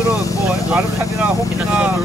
선수들은 뭐 아르칸이나 호키나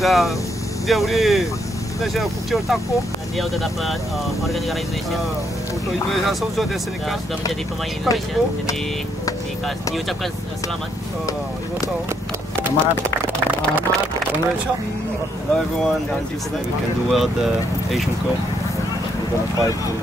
자 이제 우리 인도네시아 국적을 땄고 dia udah dapat uh, warga negara Indonesia 어, 또 인도네시아 선수가 dan 됐으니까 sudah menjadi pemain Indonesia jadi dikas- diucapkan uh, selamat 어, 이것도 Selamat. 그렇죠? Hello everyone, we can do well the Asian Cup. We're gonna fight for the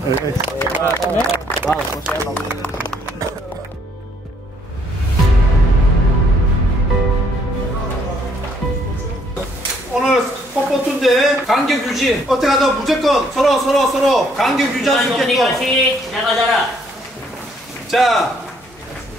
오늘 뽀뽀투인데? 간격 유지. 어떻게 하다 무조건 서로 서로 서로 간격 유지할 수 있게끔. jarak 자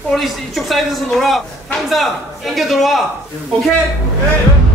우리 이쪽 사이드에서 놀아. 항상 땡겨 들어와. 오케이?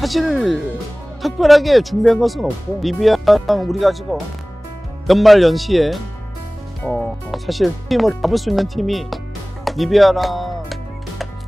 사실 특별하게 준비한 것은 없고 리비아랑 우리가 지금 연말 연시에 어, 사실 팀을 잡을 수 있는 팀이 리비아랑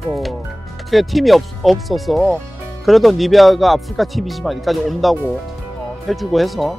어, 크게 팀이 없, 없어서 그래도 리비아가 아프리카 팀이지만 여기까지 온다고 어, 해주고 해서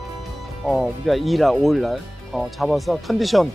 어, 우리가 2일날 5일날 어, 잡아서 컨디션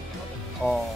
어,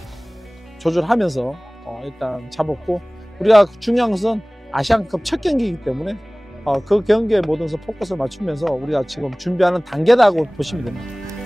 조절하면서 어, 일단 잡았고 우리가 중요한 것은 아시안컵 첫 경기이기 때문에 어, 그 경기에 모든 포커스를 맞추면서 우리가 지금 준비하는 단계라고 보시면 됩니다.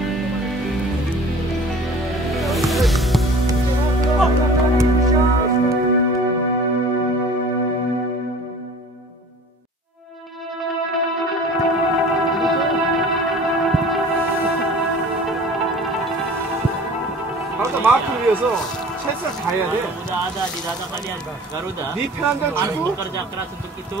가서 마크를 위해서 최선을 다해야 돼. udah ada di data kalian Garuda 네 편한 대로 harus 주고 bekerja keras untuk itu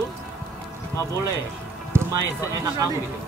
nggak boleh bermain seenak kamu gitu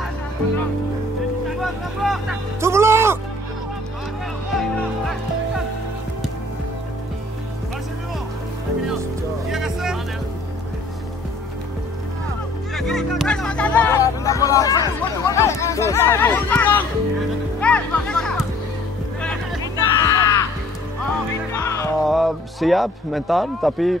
Uh, siap mental tapi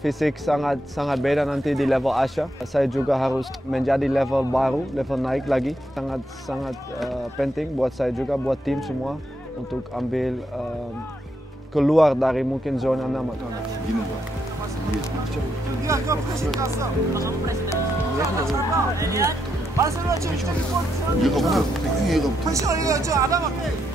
fisik sangat sangat beda nanti di level Asia. Saya juga harus menjadi level baru, level naik lagi. Sangat sangat uh, penting buat saya juga buat tim semua untuk ambil um, keluar dari mungkin zona nyaman.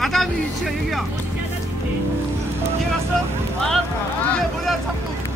아담이 위치야 여기야. 이해 갔어? 아, 모자 모자 잡고.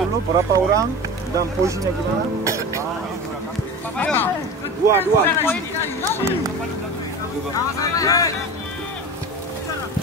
Dulu berapa orang dan posisinya gimana? Dua. Dua.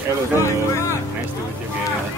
Hello, hello. Nice to meet you again.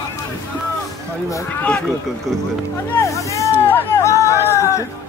How you man? Good, good, good, good.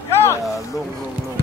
Yeah, long, long, long.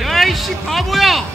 야이씨 바보야!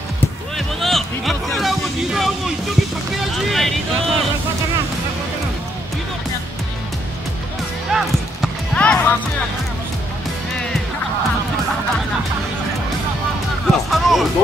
앞으로 니도 하고 이쪽이 바뀌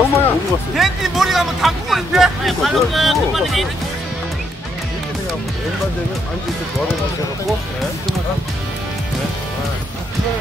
잠깐만. 댄디 머리 가면 당구고 있대? 가야지. 이렇게 생각하면 왼반 되면 앉아있을 거 하고 맞춰갖고. 네. 네.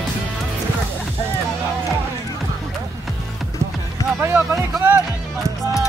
빨리 와, 빨리, 가만!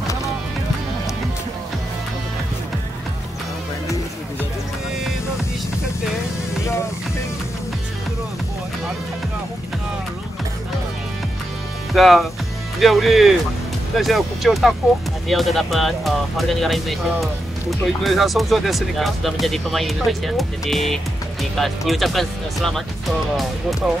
자 dia udah udah 국적을 땄고 Dia udah dapat uh, warga negara Indonesia. Uh, untuk Indonesia Sozo dia. Ya, sudah menjadi pemain Indonesia. Jadi dikasih diucapkan selamat. Uh.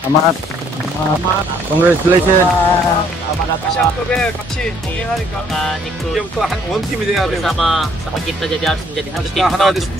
Selamat. Selamat. Congratulations. Selamat datang. Siapa ke kecil? Akan ikut. Dia han one team dia. Bersama sama kita jadi harus menjadi satu tim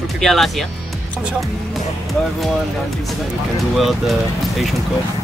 untuk Piala Asia. Hello everyone, we can do well the Asian Cup.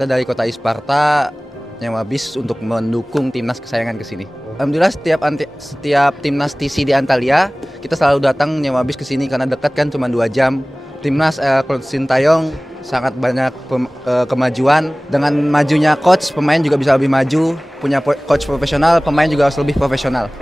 kita dari kota Isparta nyewa bis untuk mendukung timnas kesayangan ke sini. Alhamdulillah setiap anti, setiap timnas TC di Antalya kita selalu datang nyewa bis ke sini karena dekat kan cuma dua jam. Timnas eh, Sintayong sangat banyak pem- eh, kemajuan dengan majunya coach pemain juga bisa lebih maju punya coach profesional pemain juga harus lebih profesional.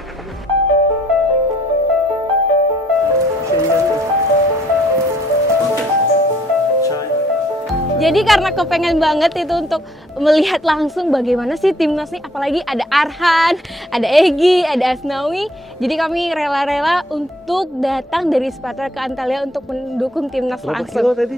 Jadi karena kepengen banget itu untuk melihat langsung bagaimana sih timnas nih, apalagi ada Arhan, ada Egi, ada Asnawi. Jadi kami rela-rela untuk datang dari Sparta ke Antalya untuk mendukung timnas langsung. tadi?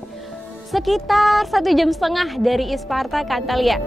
Sekitar satu jam setengah dari Isparta ke Antalya.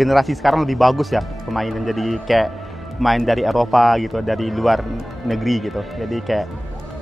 Generasi sekarang lebih bagus ya pemainan jadi kayak main dari Eropa gitu dari luar negeri gitu. Jadi kayak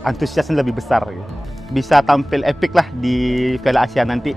antusiasnya lebih besar gitu. bisa tampil epic lah di Piala Asia nanti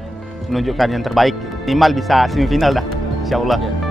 menunjukkan yang terbaik. Minimal bisa semifinal dah insya Allah. 오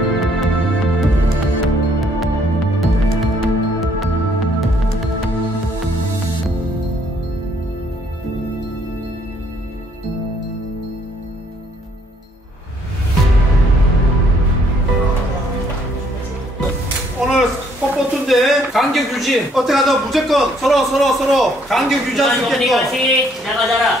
간격 유지. 어떻게 하다 무조건 서로 서로 서로 간격 유지할 수 jaga jarak.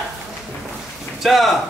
자,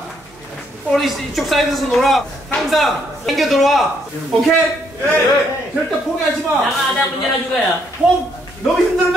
우리 이쪽 사이드에서 놀아. 항상 당겨 들어와. 오케이? 절대 포기하지 마. Menyerah juga ya. 홈 너무 힘들면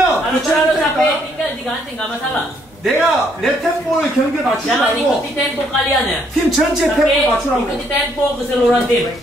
nggak masalah. 내가 내 템포를 경기에 맞추지 말고. 팀 전체 템포 맞추라고. ikuti tempo keseluruhan tim.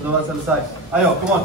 to the ones on the side. Ayo, come on.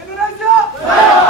Indonesia!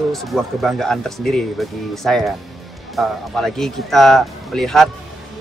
Itu sebuah kebanggaan tersendiri bagi saya. Eh, apalagi kita melihat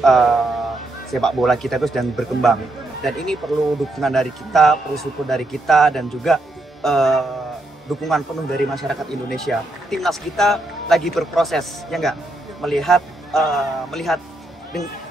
eh, sepak bola kita itu sedang berkembang dan ini perlu dukungan dari kita, perlu support dari kita dan juga eh, dukungan penuh dari masyarakat Indonesia. Timnas kita lagi berproses, ya enggak? Melihat eh, melihat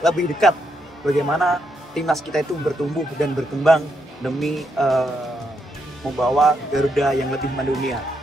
lebih dekat bagaimana timnas kita itu bertumbuh dan berkembang demi eh, membawa Garuda yang lebih mendunia.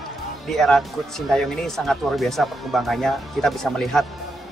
Di era Coach Sintayong ini sangat luar biasa perkembangannya. Kita bisa melihat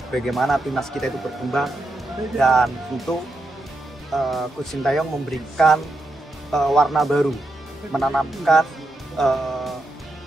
bagaimana timnas kita itu berkembang dan tentu eh, Coach Sintayong memberikan eh, warna baru, menanamkan eh,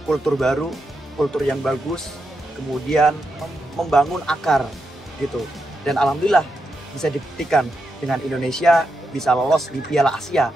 kultur baru, kultur yang bagus, kemudian mem- membangun akar gitu. Dan alhamdulillah bisa dibuktikan dengan Indonesia bisa lolos di Piala Asia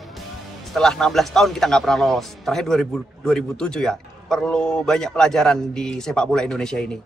setelah 16 tahun kita nggak pernah lolos. Terakhir 2000, 2007 ya. Perlu banyak pelajaran di sepak bola Indonesia ini.